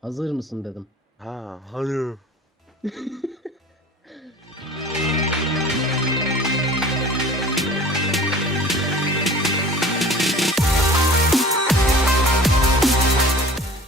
Hazır mısın dedim. Ha, hayır.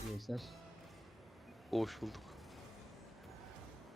Gençler. Hoş bulduk.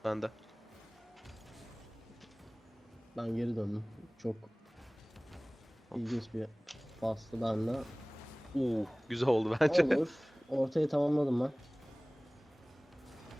Ben de. Ben geri döndüm. Çok ilginç bir fastadanla. Oo, güzel oldu bence. Olur. Ortayı tamamladım ben.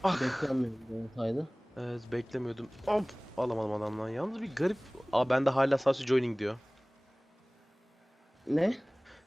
Ah. Beklenmedim ortaydı. Evet, beklemiyordum. Hop, alamadım adamdan. Yalnız bir garip. Aa bende hala sadece joining diyor. Ne?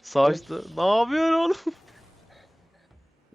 Sağ üstte. Ne yapıyorsun oğlum?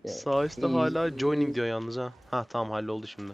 Ya, Sağ üstte iyi, hala iyi. joining diyor yalnız ha. Ha tamam halloldu şimdi.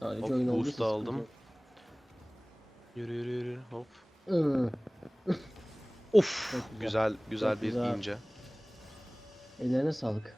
Sadece Hop, oyun boost da aldım. Yürü yürü yürü. Hop. Of, güzel. güzel güzel bir güzel. ince. Ellerine sağlık.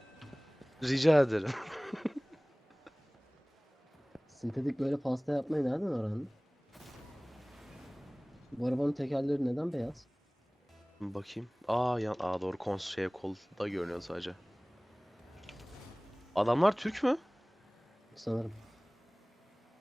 Rica ederim. Sintetik böyle pasta yapmayı nereden öğrendin? Bu arabanın tekerleri neden beyaz? Bakayım. Aa ya aa doğru kons şey kolda görünüyor sadece. Adamlar Türk mü? Sanırım.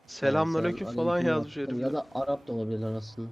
Selamünaleyküm sen falan yazmış herifler. Ya da Arap da olabilirler aslında.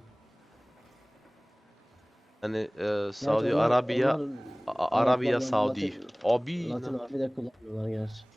Hani e, Saudi Arabiya, Arabiya Saudi. Abi. Latin harfi de kullanmıyorlar gerçi.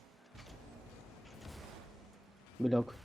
Blok.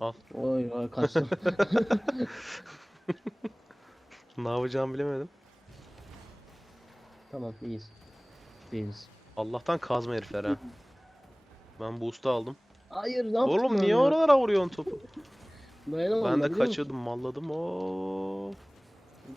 Al. Oy oy kaçtım. Ne yapacağımı bilemedim. tamam iyiyiz. Değiliz. Allah'tan kazma herifler ha. Ben boost'u aldım. Hayır ne yaptın Oğlum niye oralara vuruyorsun topu? Dayanamadım Ben de kaçıyordum, malladım. Oo.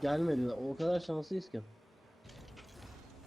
Gelmedi. O kadar şanslıyız ki.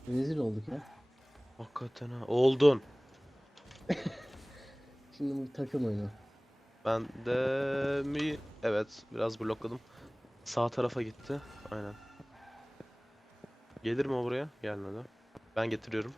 Rezil olduk ya. Hakikaten ha. Oldun. Şimdi bu takım oyunu. Ben de mi? Evet, biraz blokladım. Sağ tarafa gitti. Aynen. Gelir mi o buraya? Gelmedi. Ben getiriyorum.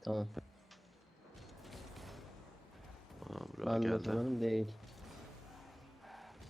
Tamam. Aa, buraya Ben de geldi. sanırım değil.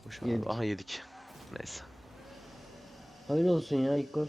Boş ver abi. Yedik. Aha yedik. Neyse. Hayırlı olsun ya ilk gol.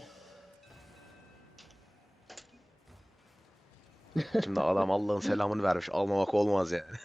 Şimdi adam Allah'ın selamını vermiş. Almamak olmaz yani.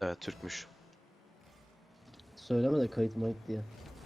evet Türkmüş. Söyleme de kayıt mayıt diye.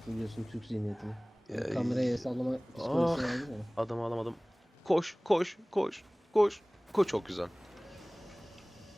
Biliyorsun Türk zihniyetini. Ya, kameraya sallama psikolojisi ah. vardı ya. Adamı alamadım. Koş, koş, koş, koş. Koş çok güzel.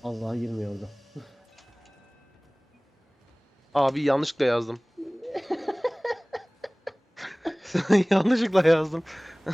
Allah girmiyordu. Abi yanlışlıkla yazdım. yanlışlıkla yazdım.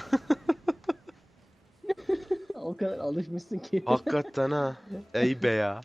o kadar alışmışsın ki. Hakikaten ha. Ey be ya.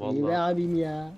İyi be Vallahi abim ya.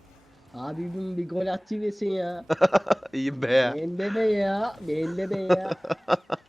Abim bir gol atıversin ya. iyi be ya. Bende be ya. Bende be ya.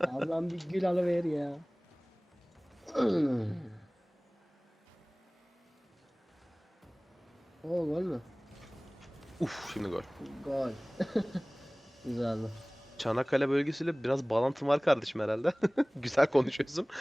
Ablam bir gül alıver ya. Oo gol mü? Uf şimdi gol. Gol. Güzeldi. Çanakkale bölgesiyle biraz bağlantım var kardeşim herhalde. Güzel konuşuyorsun.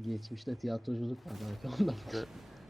Geçmişte tiyatroculuk var belki ondan.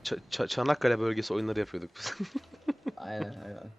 Ç- Ç- Çanakkale bölgesi oyunları yapıyorduk biz. Aynen aynen.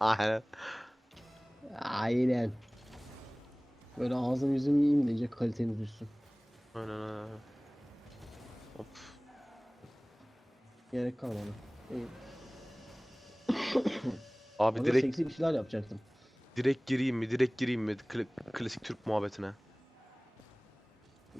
Aynen. Aynen. Böyle ağzım yüzüm yiyeyim de iyice kalitemiz düşsün. Aynen aynen. Hop. Gerek kalmadı. İyi. Abi Ama direkt seksi bir şeyler yapacaktım. Direkt gireyim mi? Direkt gireyim mi? Kla- klasik Türk muhabbetine.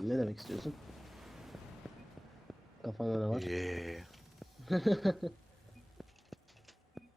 Ne demek istiyorsun? Kafanda ne var? Yeah.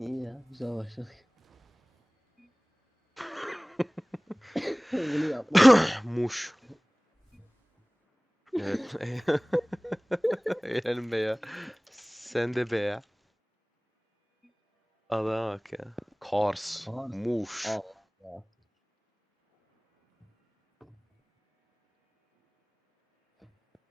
İyi ya, güzel başladık. Bunu yapma. Muş. Evet. Eğlenelim be ya. Sen de be ya. Adama bak ya. Kars. Kars. Muş. Al ya.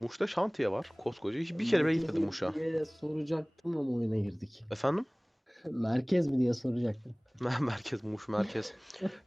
Muş'ta şantiye var. Koskoca. Hiç bir kere bile gitmedim Muş'a. diye soracaktım ama oyuna girdik. Efendim? Merkez mi diye soracaktım. Merkez, Muş merkez.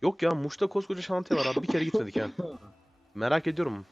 Yok ya Muş'ta koskoca şantiye var abi. Bir kere gitmedik yani. Merak ediyorum.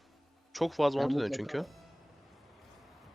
Çok fazla mutlaka- çünkü.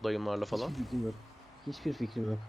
Dayımlarla falan. Hiçbir fikrim yok. Hiçbir fikrim yok.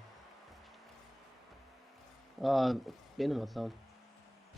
Aa benim hatam.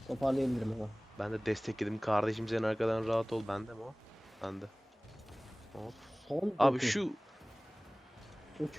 Toparlayabilirim ama. Ben de destekledim kardeşim sen arkadan rahat ol. Bende mi o? Bende. Hop. Son Abi dokuz. şu Uç.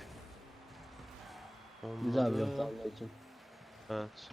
Güzel bir Onları- yaptı Allah için. Evet.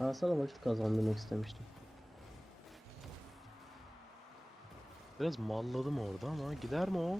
Ben sana vakit kazandırmak istemiştim. Biraz malladım orada ama gider mi o?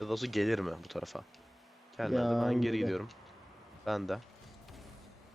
Ya da olsa gelir mi bu tarafa? Gelmedi. Ya, ben geri gider. gidiyorum. Ben de.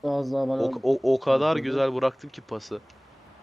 Az daha bana O, o, o kadar Atladı. güzel bıraktım ki pası.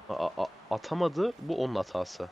A- a- atamadı. Bu onun hatası.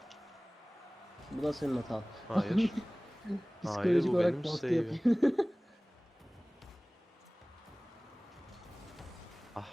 bu da senin hatan. Hayır. Psikolojik bu benim save'im. ah.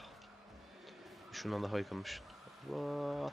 Şundan daha yakınmış. Vaa.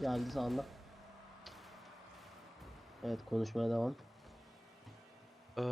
Geldi sağında. Evet konuşmaya devam. Ee,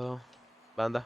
ben de.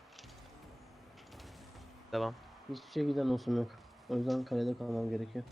Devam. Hiçbir şekilde nosum yok. O yüzden kalede kalmam gerekiyor.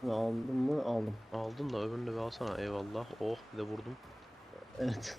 Şunu aldım mı? Aldım. Aldın da öbürünü de bir alsana. Eyvallah. Oh bir de vurdum. Evet.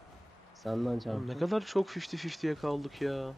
Senden çarptım. ne kadar çok 50-50'ye kaldık ya.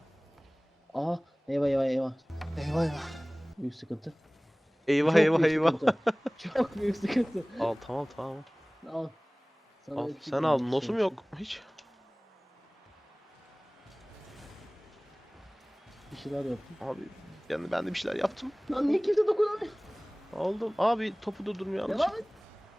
Aa eyvah eyvah eyvah. Eyvah eyvah. Büyük sıkıntı. Eyvah Çok eyvah eyvah. sıkıntı. Çok büyük sıkıntı. Al tamam tamam. Al. Sana Al. eksik Sen al. Nosum sonuçta. yok. Hiç. Bir şeyler yaptım. Abi yani ben de bir şeyler yaptım. Lan niye kimse dokunamıyor? Aldım. Abi topu durdurmuyor yanlış. Devam et.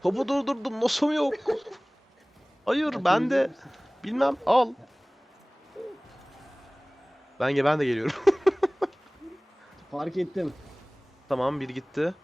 Topu durdurdum. Nosum yok. Hayır ben de bilmem al. Ben ben de geliyorum. Fark ettim. tamam bir gitti.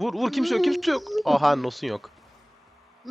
Vur vur kimse yok kimse yok. Aha nosun yok.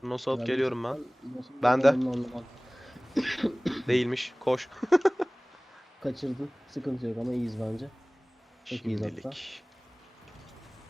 Şu nosu alıp geliyorum ben. Ben de. Değilmiş. Koş. Kaçırdın. Sıkıntı yok ama iyiyiz bence. Çok hatta. Şimdilik.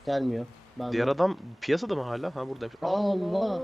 Gelmiyor. Ben Diğer de- adam piyasada mı hala? Ha buradaymış. Allah!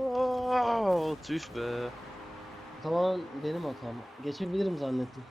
Allah! Tüh be. Tamamen benim hatam. Geçebilirim zannettim.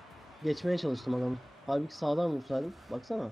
Geçmeye çalıştım adamı. Halbuki sağdan vursaydım. Baksana.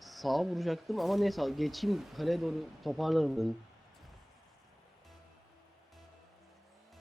Sağa vuracaktım ama neyse geçeyim kaleye doğru toparlarım dedim.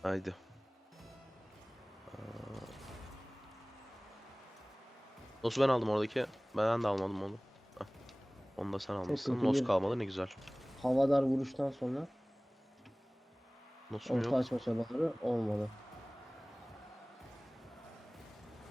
Haydi. Nosu ben aldım oradaki. Ben de almadım onu. Heh. Onu da sen almışsın. Nos bir- kalmadı ne güzel. Havadar vuruştan sonra Nosum orta yok. açma çabaları olmadı.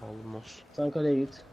Aldım nos. Sen kaleye git.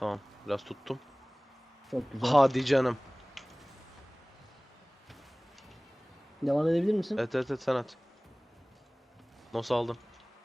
Tamam. Biraz tuttum. Çok güzel. Hadi canım. Devam edebilir misin? Evet evet evet sen at. Nos aldım.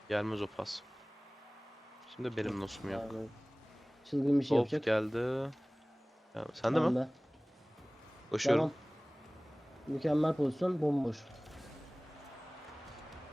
Gelmez o pas. Şimdi benim nosum yok. Yani Çılgın bir şey Hop yapacak. geldi. Ya, sen de Ben mi? de. Koşuyorum. Devam. Mükemmel pozisyon bomboş.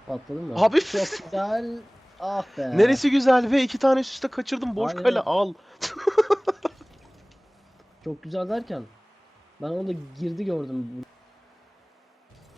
Patladın mı? Abi! Çok güzel. Ah be. Neresi güzel ve iki tane üst üste kaçırdım. Boş Aynen. kale al. Çok güzel derken ben orada girdi gördüm.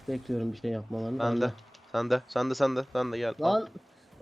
Bekliyorum bir şey yapmalarını. Ben de. Sen de. Sen de sen de. Sen de gel. Al. Lan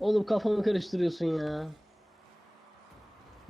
oğlum kafamı karıştırıyorsun ya.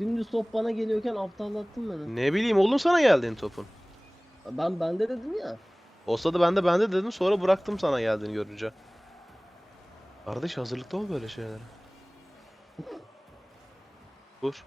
Dümdüz top bana geliyorken aptallattın beni. Ne bileyim oğlum sana geldiğin topun. Ben bende dedim ya. Olsa da ben de bende dedim sonra bıraktım sana geldiğini görünce. Kardeş hazırlıklı ol böyle şeylere. Vur.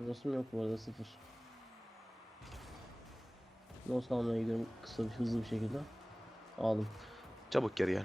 Nosum yok bu arada sıfır. Nos almaya gidiyorum kısa bir hızlı bir şekilde. Aldım. Çabuk geri gel.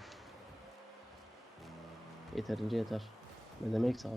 Yeterince yeter. Ne demek sağ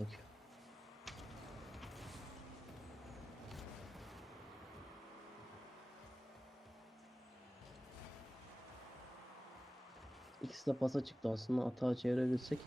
İkisi de pasa çıktı aslında atağa çevirebilsek.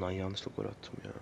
Lan yanlışlıkla gol attım ya.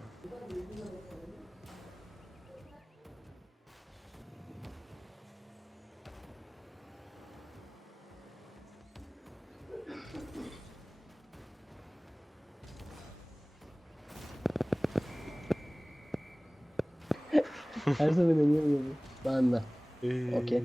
Her sefer deniyor gibi. Ben de. Ee... Okey.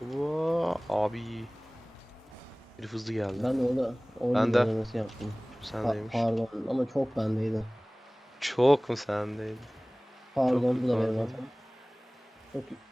Vaa abi. Bir hızlı geldi. Ben de orada orada ben de. denemesi yaptım. Sendeymiş. Pa pardon ama çok bendeydi. Çok mu sendeydi? Pardon çok bu da benim hatam.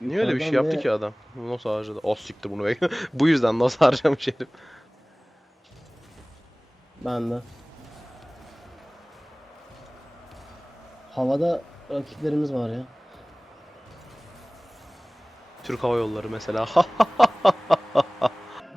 Niye öyle bir şey yaptı ve... ki adam? Nos harcadı. Oh siktir bunu bekle. bu yüzden nos harcamış herif. Ben de. Havada rakiplerimiz var ya. Türk Hava Yolları mesela.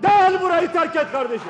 Derhal burayı terk et kardeşim.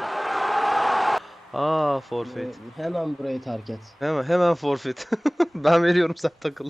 Aa forfeit. Hemen burayı terk et. Hemen hemen forfeit. ben veriyorum sen takıl.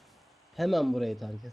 Hemen burayı terk et.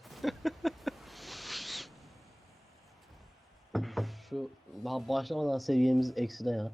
Şu daha başlamadan seviyemiz ekside ya.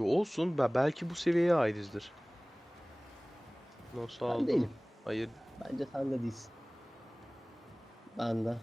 Olsun. be- Belki bu seviyeye aitizdir. Nasıl Ben aldım? değilim. Hayır. Bence sen de değilsin. Ben de.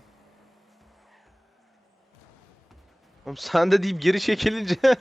Oğlum sen de deyip geri çekilince.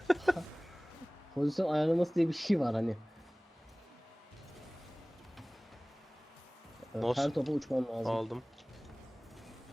Pozisyon ayarlaması diye bir şey var hani. Evet, Nasıl? Her topa uçman lazım. Aldım.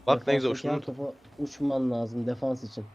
Bak ne güzel Defanstaki uçtum. Her topa uçman lazım defans için.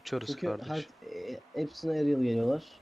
Uçarız Çünkü kardeş. her, e, hepsine aerial geliyorlar.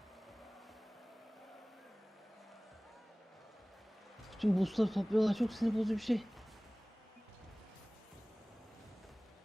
Bütün boostları topluyorlar. Çok sinir bozucu bir şey.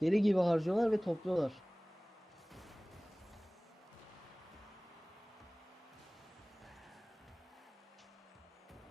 Deli gibi harcıyorlar ve topluyorlar.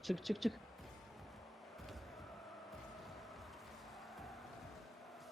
Çık çık çık.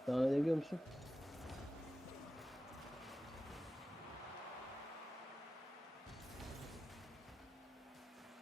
Devam edebiliyor musun?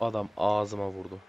Adam ağzıma vurdu.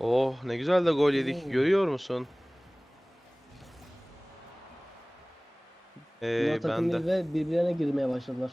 Oh ne güzel de gol yedik. Oo. Görüyor musun? Bunlar Ee, takım ben de. ve birbirlerine girmeye başladılar.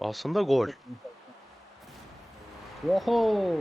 Aslında gol. Yoho!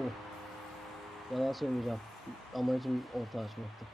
Yalan söylemeyeceğim. Amacım orta açmaktı.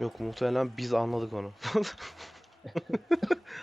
Yok muhtemelen biz anladık onu.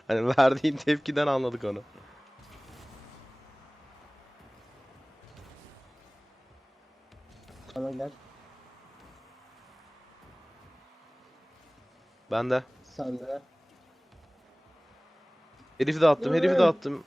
Hani verdiğin tepkiden anladık onu. Sana gel. Ben de. Sen de. Herifi de attım, herifi de attım.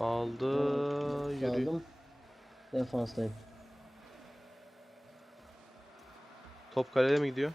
Aldı, yürü. Aldım. Defanstayım. Top kaleye mi gidiyor?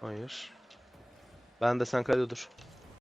Hayır. Ben de sen kalede dur.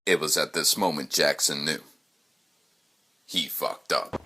It was at this moment Jackson knew. He fucked up.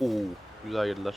Oo, güzel girdiler.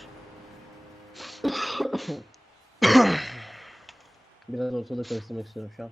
Biraz ortada karıştırmak istiyorum şu an.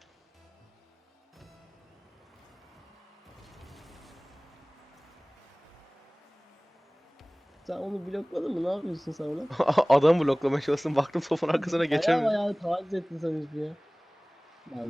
Sen onu blokladın mı? Ne yapıyorsun sen ona? Adam bloklamaya çalıştım. Baktım topun arkasına Bayağı geçemiyor. bayağı taciz ettin sen herifi ya.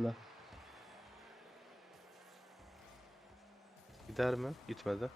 De. Gider mi? Gitmedi.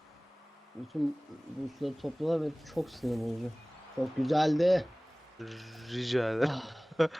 Bütün boostları topladılar ve çok sinir bozucu. Çok güzeldi. Rica ederim.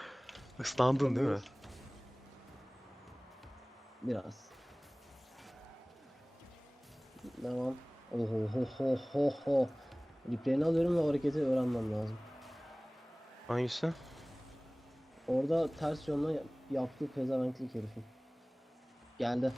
Islandın değil mi? Biraz. Devam. Oho ho ho ho ho. Replay'ini alıyorum ve o hareketi öğrenmem lazım. Hangisi? Orada ters yönle yap- yaptığı pezevenklik herifin. Geldi.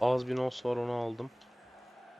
Az bir nos var onu aldım.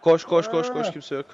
Koş koş koş koş kimse yok.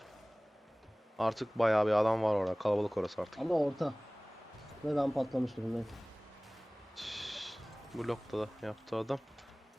Artık bayağı bir adam var orada. Kalabalık orası artık. Ama orta. Ve ben patlamış durumdayım. Blokta da yaptı adam.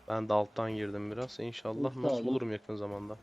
Ben de alttan girdim biraz. İnşallah Usta nos aldım. bulurum yakın zamanda.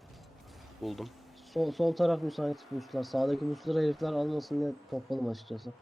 Buldum. Sol, sol taraf müsait boostlar. Sağdaki boostları herifler almasın diye topladım açıkçası.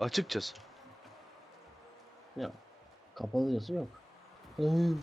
Açıkçası. Ya. Kapalıcası yok. Hı,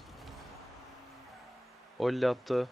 Olli attı.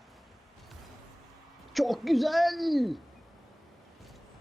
Çok güzel.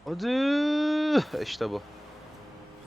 Hadi. İşte bu.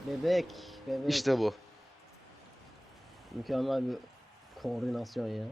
Bebek. Bebek. İşte bu. Mükemmel bir koordinasyon ya.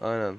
Aynen.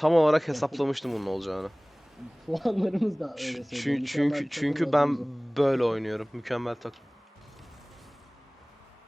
Tam olarak hesaplamıştım bunun olacağını. Puanlarımız da öyle Çünkü söyleyeyim. çünkü çünkü ben böyle oynuyorum. Mükemmel takım.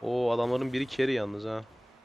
O adamların biri carry yalnız ha.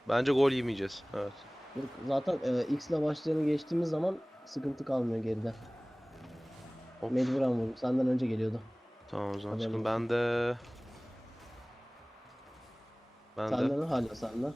Bence gol yemeyeceğiz. Evet. Yok, zaten e, X ile başlayanı geçtiğimiz zaman sıkıntı kalmıyor geride. Hop. Mecburen vurdum. Senden önce geliyordu. Tamam o zaman Haberin çıkın. olsun. Ben de... Ben de... Senden hala senden.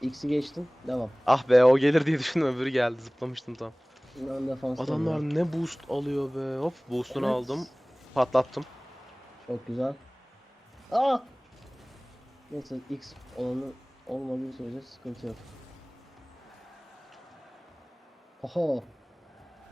X'i geçtim. Devam. Ah be o gelir diye düşündüm öbürü geldi zıplamıştım tam. Ben defans Adamlar ne boost alıyor be. Hop boost'unu Evet. aldım. Patlattım. Çok güzel. Aa! Neyse X olanı olmadığı sürece sıkıntı yok. Oho!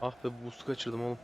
Ah be boost'u kaçırdım oğlum.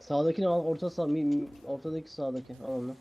Sağdakini al, orta sağ, mi, mi- ortadaki sağdaki al onu.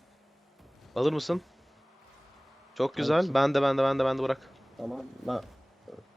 Alır mısın? Çok güzel. Ben de ben de ben de ben de bırak. Tamam. Ben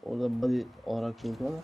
orada body olarak ama.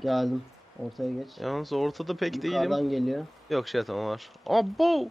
Geldim. Ortaya geç. Yalnız ortada pek değilim. Yukarıdan geliyor. Yok şey tamam var. Abo!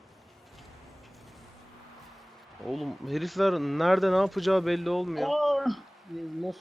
Oğlum herifler nerede ne yapacağı belli olmuyor. Aa!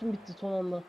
Bitti son anda.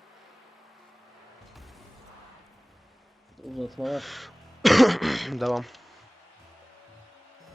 Uzatmalar. Devam.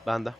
Ben de.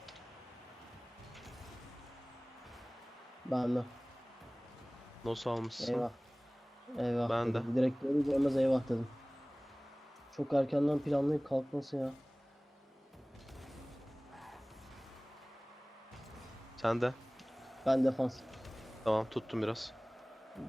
De. Nasıl almışsın? Eyvah. Eyvah Ben de. dedim. Direkt görür görmez eyvah dedim. Çok erkenden planlayıp kalkması ya. Sen de. Ben defans. Tamam tuttum biraz.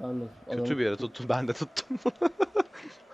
Ben de. Kötü adamı- bir yere tuttum. Ben de tuttum.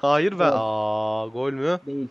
Hayır be. Gol. Aa, gol mü? Değil.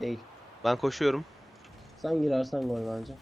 Değil. Ben koşuyorum. Sen girersen gol bence.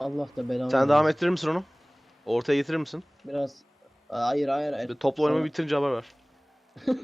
Allah da belanı Sen devam ettirir misin onu? Ortaya getirir misin? Biraz. Hayır hayır hayır. Bir topla oynamayı bitirince haber ver.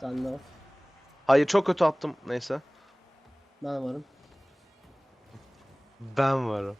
Sen de var. Hayır çok kötü attım. Neyse. Ben varım. Ben varım.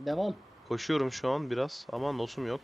Devam. Koşuyorum şu an biraz ama nosum yok.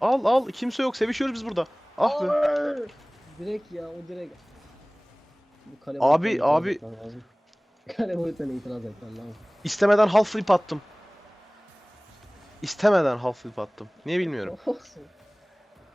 al al kimse yok sevişiyoruz biz burada. Ah be. Direkt ya o direkt. Bu kale Abi, itiraz abi. etmem lazım. Kale boyutlarına itiraz etmem lazım. İstemeden half flip attım. İstemeden half flip attım. Niye bilmiyorum. Olsun.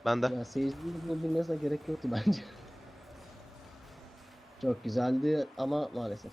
Ben de. Ya seyircinin bunu bilmesine gerek yoktu bence. Çok güzeldi ama maalesef.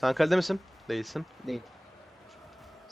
Sen kalede misin? Değilsin. Değil.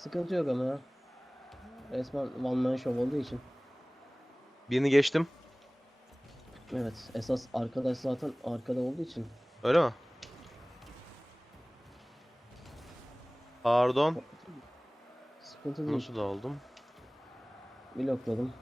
Sıkıntı yok ama. Resmen one man show olduğu için. Birini geçtim. Evet esas arkadaş zaten arkada olduğu için. Öyle mi? Pardon. Sıkıntı değil. Nasıl da aldım? Blokladım.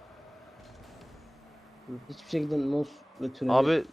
Hiçbir şekilde nos ve türevi... Abi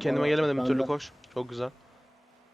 kendime gelemedim bir türlü koş. Çok güzel.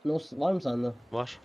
Nos var mı sende? Var.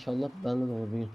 İnşallah bende de olur bir gün.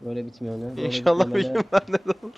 Böyle bitmiyor ne? Böyle İnşallah bir bitmemede- gün bende de olur.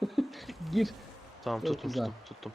Gir. Tamam Çok tuttum güzel. tuttum tuttum.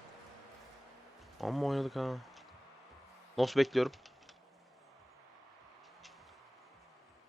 Amma oynadık ha. Nos bekliyorum.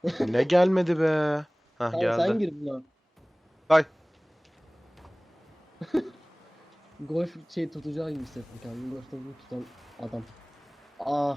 ne gelmedi be. Heh Tamam geldi. sen gir buna. Kay. Golf şey tutacağı gibi hissettim kendimi. Golf topu tutan adam. Aa,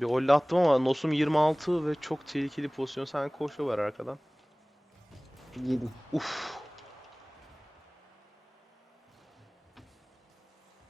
Bir olle attım ama Nos'um 26 ve çok tehlikeli pozisyon. Sen koşu var arkadan. yedim. Uf.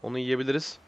Onu yiyebiliriz.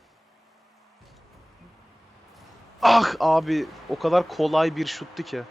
Ah abi o kadar kolay bir şuttu ki.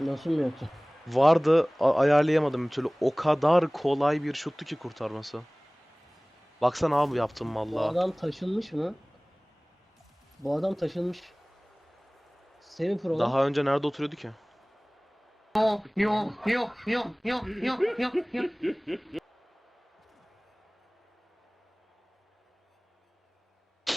Nasıl mı yoksa? Vardı ayarlayamadım bir türlü. O kadar kolay bir şuttu ki kurtarması. Baksana abi yaptım Bu vallahi. adam taşınmış mı? Bu adam taşınmış. Semi pro lan. Daha önce nerede oturuyordu ki?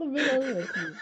Belanı versin.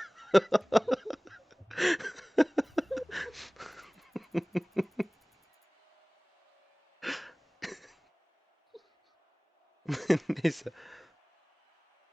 Neyse.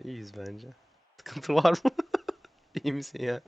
İyiyiz bence. Sıkıntı var mı? İyi misin ya?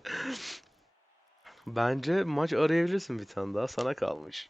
Bence maç arayabilirsin bir tane daha. Sana kalmış.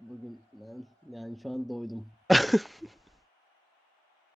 Bugün ben yani şu an doydum.